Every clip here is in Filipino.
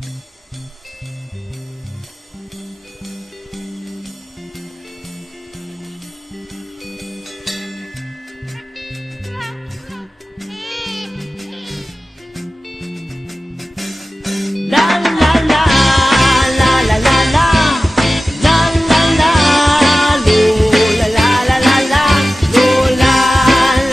Mm-hmm.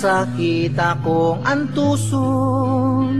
sakit akong antuson.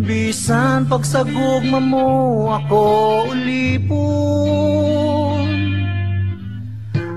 Bisan pagsagugma mo ako ulipon.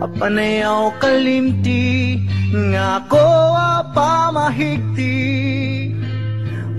Apanayaw kalimti nga ako apamahigti.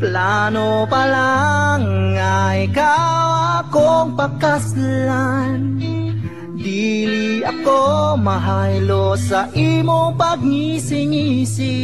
Plano pa lang nga ikaw akong pakaslan mahaylo sa imo pagngisi-ngisi.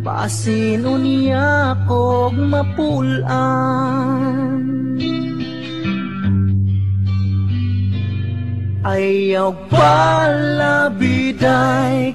Basin unya akong mapulan Ayaw palabiday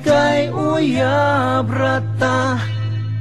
kay uyab rata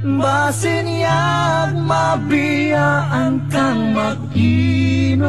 Basin yag mabiyaan kang mag-inusara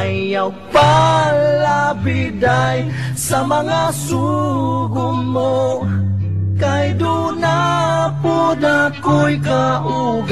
Ayaw palabiday sa mga sugong mo Kay doon na po na ko'y kaugalingo.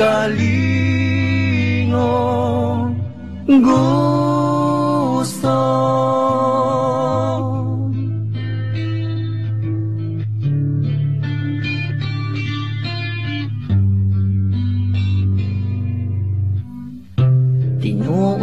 Gusto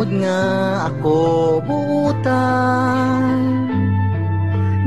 Tinuod nga ako buutan.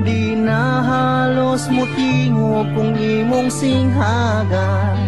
Di na halos mutingo kung imong singhagan.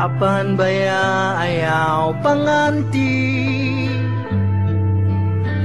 Apan baya ayaw panganti?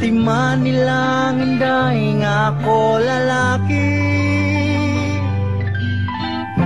Timan nilang inday nga ako lalaki.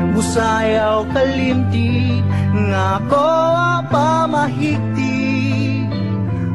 Busayaw kalimti nga ko pamahigti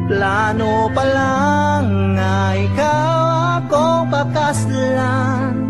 Plano pa lang nga ikaw ako pakaslan.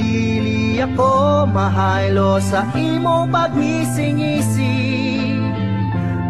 Dili ako mahaylo sa imo pagngisi-ngisi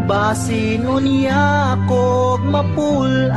Basin unya ako mapulan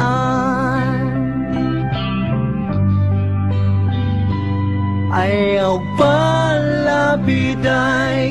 Ayaw palabiday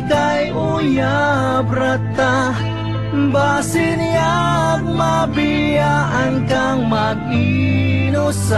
kay uyab rata Basin yag mabiyaan kang mag-inusara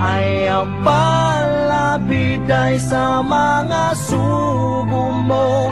Ayaw palabiday sa mga subo mo.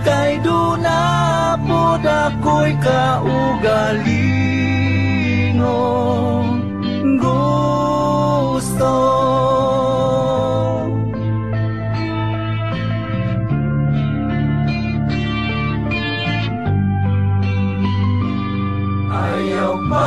Kay doon na po ako'y kaugalingo Gusto Ayaw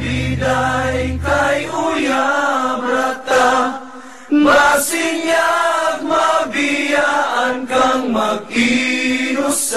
palabiday kay uyab rata Masinyag mabiyaan kang mag-inusara.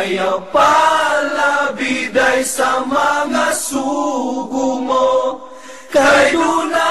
Ayaw palabiday sa mga sugo mo Kay duna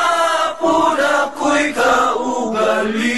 po na ko'y kaugalingo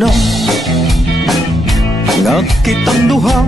na Nga kitang duha.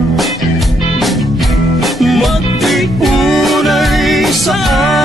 Magtiunay sa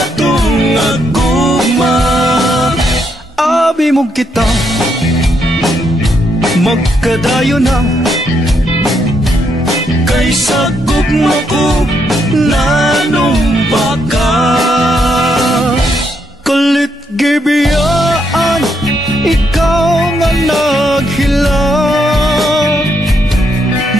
atong aguma Abi mo kita. Magkadayo na. Kaysa gugma ko Nanumpa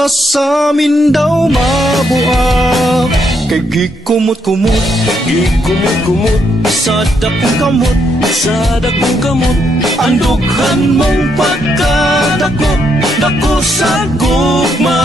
sa samin daw mabuak Kay gikumot-kumot, gikumot-kumot Sa dakong kamot, sa dakong kamot Ang dughan mong pagkadako Dako sa gugma.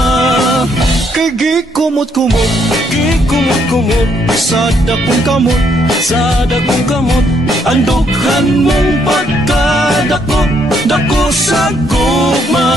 Kay gikumot-kumot, gikumot-kumot Sa dakong kamot Sa dakong kamot Andukhan mong pagkadako Dako sa gugma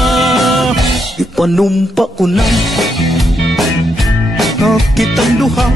Ipanumpa ko na Nakitang duha.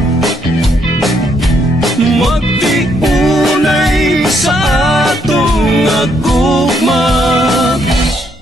Magtiunay sa atong agugma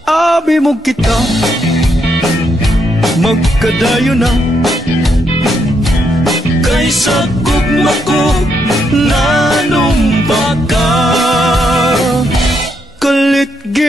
Abi mo kita. Magkadayo na. Kaysa gugma ko Nanumpa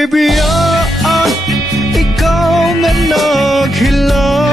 Kalit gibiyaan Ikaw nga naghilang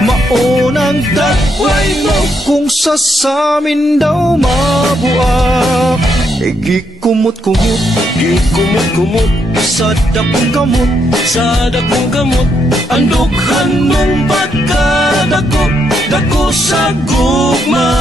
Maunang dakway mo Kung sa samin daw mabuak. Igi kumot-kumot Gikumot-kumot Sa dakong kamot Sa dakong kamot Andukhan mong pagkadako Dako sa gugma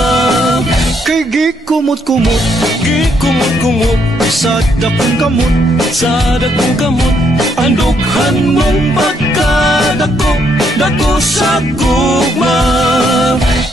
Kay gi kumot-kumot Gikumot-kumot Sa dakong kamot Sa dakong kamot Andukhan mong pagkadako Dako sa gugma.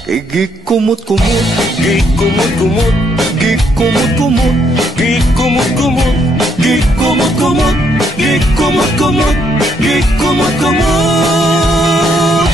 Kay gi kumot-kumot Gikumot-kumot Gi kumot-kumot Gikumot-kumot Gikumot-kumot Gikumot-kumot Gikumot-kumot.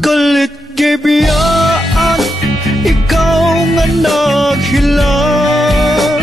Kalit gibiyaan Ikaw nga naghilang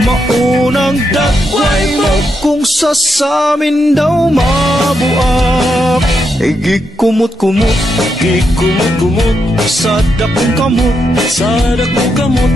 Maunang dakway mo Kung sa samin daw mabuak. Igi kumot-kumot Gikumot-kumot Sa dakong kamot Sa dakong kamot.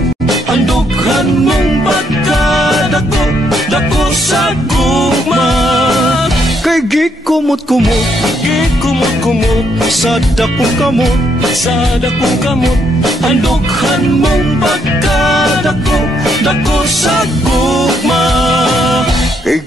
Andukhan mong pagkadako Dako sa gugma Kay gi kumot-kumot Gikumot-kumot Sa dakong kamot Sa dakong kamot. Andukhan mong pagkadako Dako sa gugma. Kay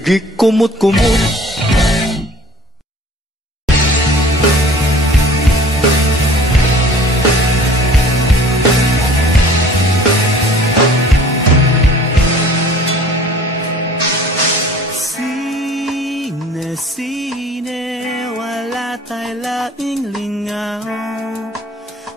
laing lingaw.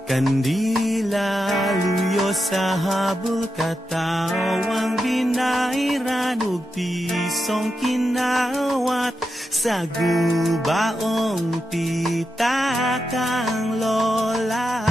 Kandila, luyo sa habol katawang binairan ug tisong kinawat. Sa gubaong pitakang lola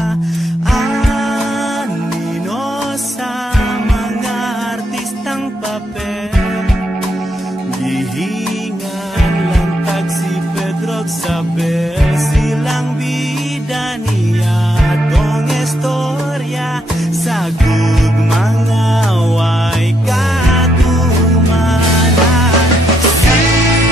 Anino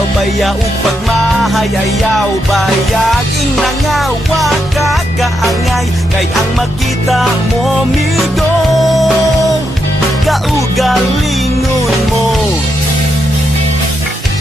Ayaw baya ug pagmahay Ayaw baya ing nangawa ka kaangay Kay ang makita mo migo Kaugalingon mo.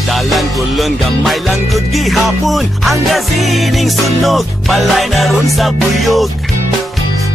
Dalan kulon gamay lang gud gihapon. Ang gasining sunog Palay na ron sa buyog.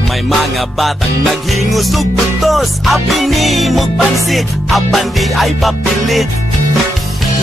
May mga batang naghingos ug butos Apinimog pansit. Apan di ay papilit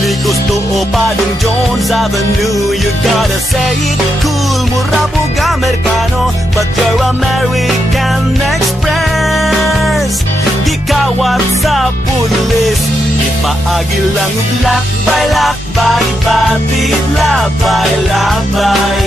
Likos to o Padong Jones Avenue You gotta say it cool Mura po Amerikano But you're American Express. Di kawat sa pulis Ipaagi lang lakbay, lakbay Batid, labay, labay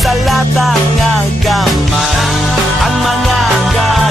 Sa latang nga gamay Ang mga kahilayan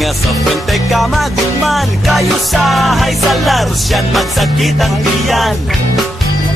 nga sa frente kamagutman Kayo sahay sa larusyan Magsakit ang tiyan.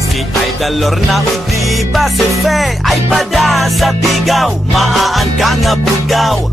Si Idolor na udi ba si Fe? Ay pada sa tigaw Maan ka nga bugaw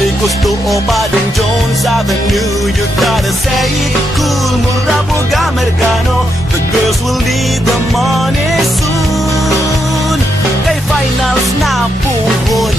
Likos to o Padong Jones Avenue You gotta say it cool. Mura pug Amerikano The girls will need the money soon. Kay finals na puhon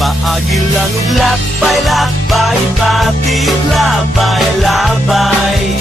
Paagilang lakbay, lakbay, patit labay, labay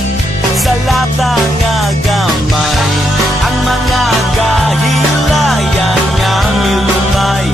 Sa latang agamay Ang mga kahilayan nga milumay.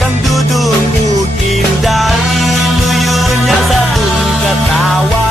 Kang dudungugin dahil luyo niya sa buong katawa.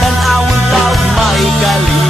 Tanawang tao may kalimay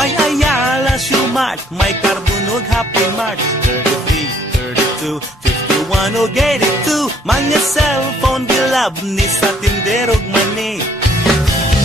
May Ayala, Shumart May Carbunog, Happy Mart 33, 32, 51 o 82 Mga cellphone bilab ni sa tinderog mani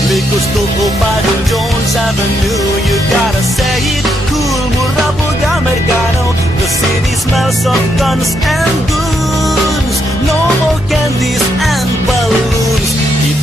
Likos to o Padong Jones Avenue You gotta say it. Cool Mura pug Amerikano The city smells of guns and goons. No more candies and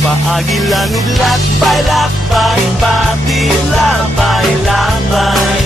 Ipaagi lang ug lakbay, lakbay Pati labay, labay.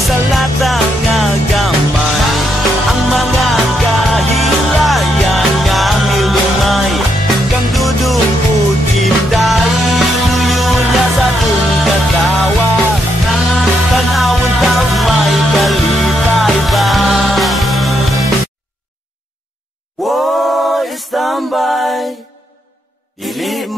Sa lata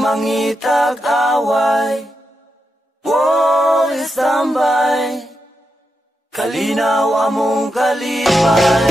mangitag away Woy, standby Kalinaw among kalipay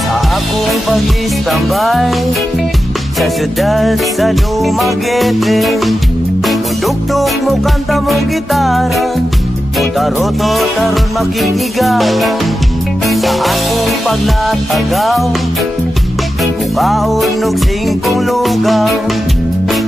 Sa pag-istambay Sa syudad sa Dumaguete Dugtog mo kanta mo gitara Mutaroto taron makikigala Sa akong paglatagaw Mukaon og singkong lugaw.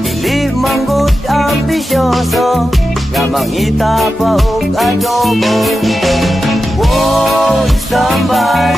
Dili manggod ambisyoso Nga mangita pa og adobo. Wow, standby.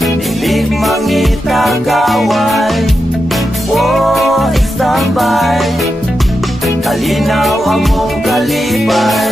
Dili mangita kaway Wow, standby Kalinaw among kalipay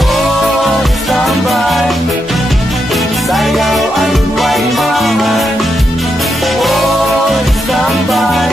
Oh, tambay. Sayaw anong way mahan Oh, tambay.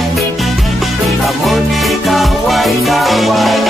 Kamot ikaway kaway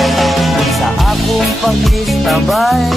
Sa akong pag-istabay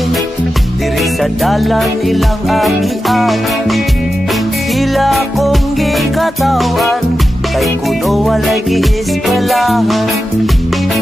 Diri sa dalan ilang agian Tila kong gikatawan Kay kuno walay giiskwelahan.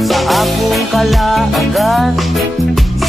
Sa akong kalaagan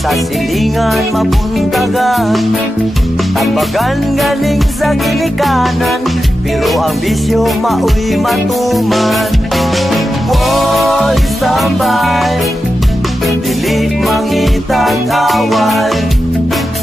Sa silingan mapuntagan. Tabagan galing sa ginikanan Pero ang bisyo maoy matuman. Boy, standby Dili mangitag away.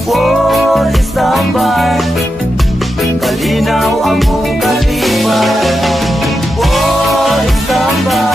Boy, standby Kalinaw among kalipay Boy, standby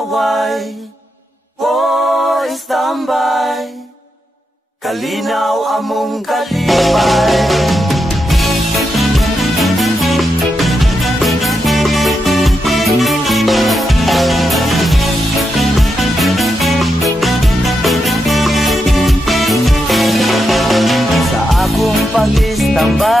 away Oh, istambay Kalinaw among kalipay Sa akong pag-istambay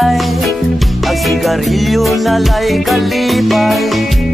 sigarilyo na lay kalipay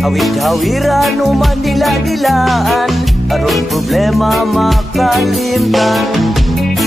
Hawid-hawiran o manila-dilaan Aron problema makalimtan.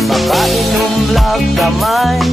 Makainom lag kamay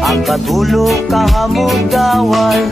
Ang katulog kahamog gaway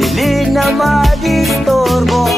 Dili na madistorbo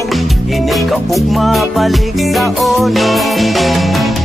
Hindi ka ugma balik sa ono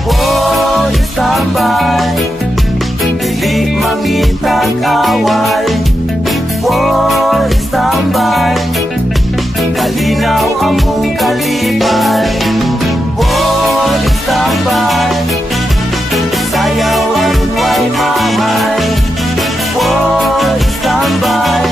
Oh, istambay Dili mangitag away Oh, istambay Kalinaw among kalipay Oh, istambay Sayaw ang way mahay Oh, istambay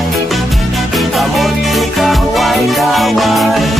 Kamot ikaway kaway Oh,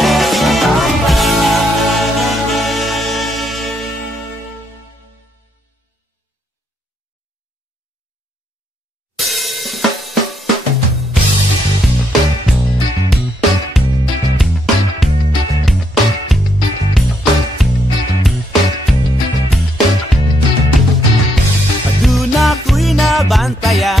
pantalla.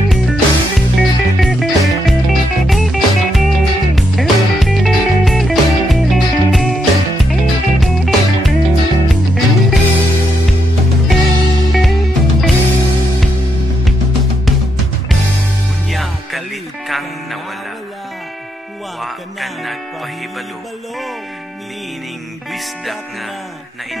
Nga na in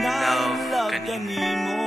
love kanimo.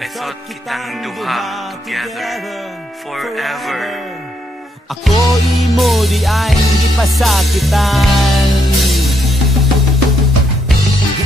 I thought kitang duha together forever. Ako imo di ay gipasakitan.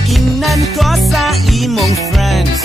Giingnan ko sa imong friends.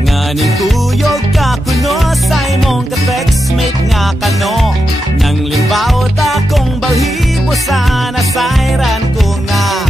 Nganing tuyog ka kuno sa imong ka-textmate nga kano. Nang limbaw ta kong balhibo sana sayran ko nga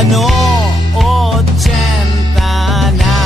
Ang kano o na.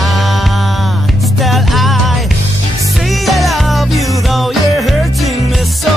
Still I say I love you though you're hurting me so.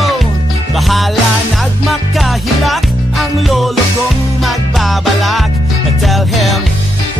Bahala nagmakahilak ang lolo kong magbabalak. I tell him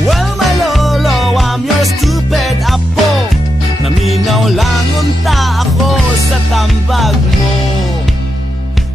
Well my lolo I'm your stupid apo. Naminaw lang unta ako sa tambag mo.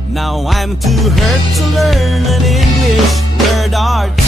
Now I'm too hurt to learn an English bird or two.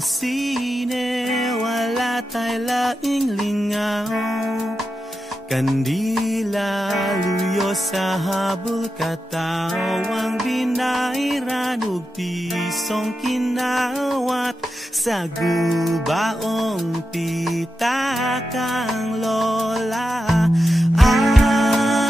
sine wala tay la ing lingao kandi luyo sa habol katawang binairan ug pisong kinawat sa gubaong pitakang lola.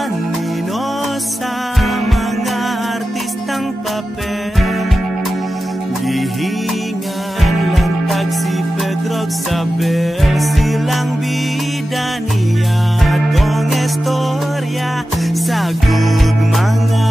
Anino sa mga artistang papel Gihingan lantag si Pedro Sabel Silang bida niya Dong estorya Sa mga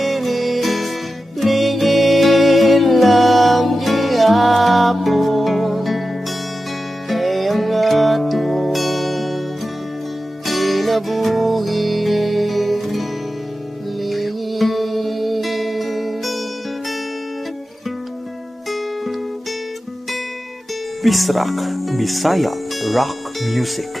Bisrak Bisaya Rock Music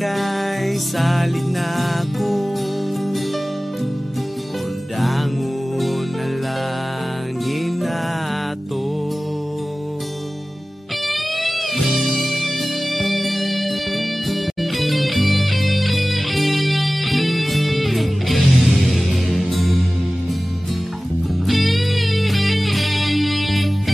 wala man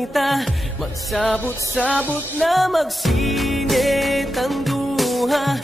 kita Magsabot-sabot na magsinit ang duha.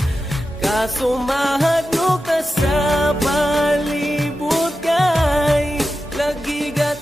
Kaso mahadlok ka sa palibot kay Lagigat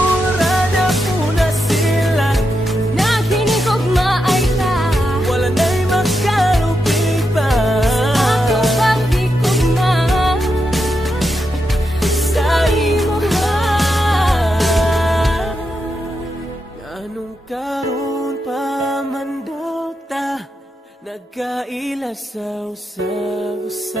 Sasaw sa usap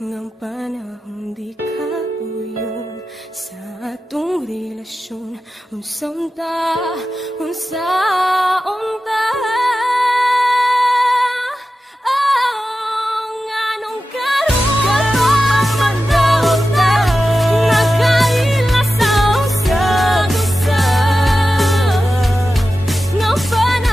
Ng panahon di ka uyon Sa atong relasyon. Unsang ta, unsaon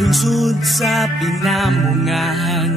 Lungsod sa pinamungahan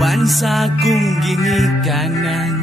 Uban sa kong ginikanan.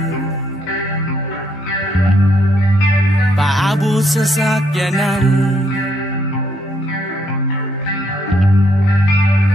Paabot sa sakyanan.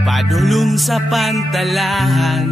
Padulong sa pantalahan.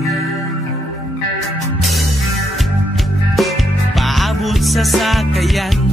Paabot sa sakayan.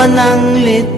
Pananglit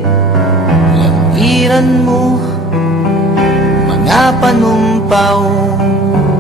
Langiran mo Mga panumpaw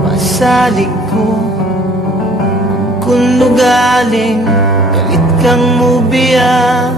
Pasalig ko. Kung lugaling Galit kang mubiya.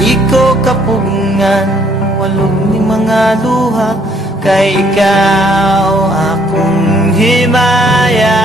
Iko kapugngan Walog ni mga luha. Kay ikaw akong himaya.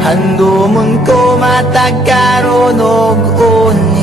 Hando mong ko matagkaroon og unya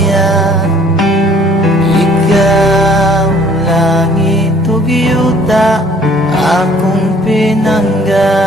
Ikaw langit ug yuta Akong pinangga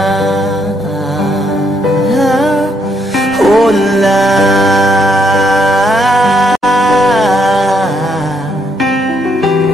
Hola.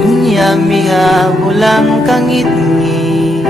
Unya miha bulang kangitngi.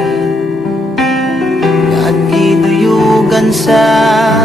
Nagiduyugan sa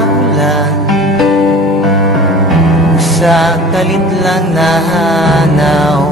ulan. Sa kalit lang nahanaw. Ang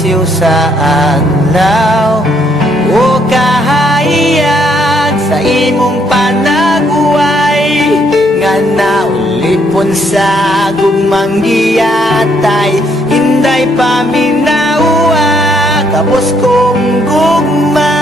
bidlisiw sa adlaw. O kahayag sa imong panaguay Nga naulipon sa gugmang giyatay. Hinday paminawa Kapos kong gugma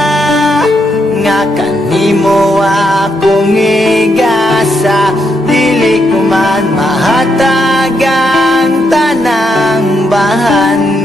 Nga kanimo akong igasa. Dili ko man mahatagang tanang bahandi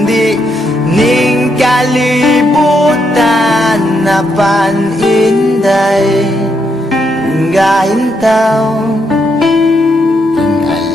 kalibutan na paninday Gaintaw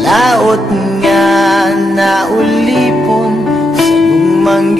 Laot nga naulipon sa gumang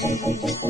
Thank.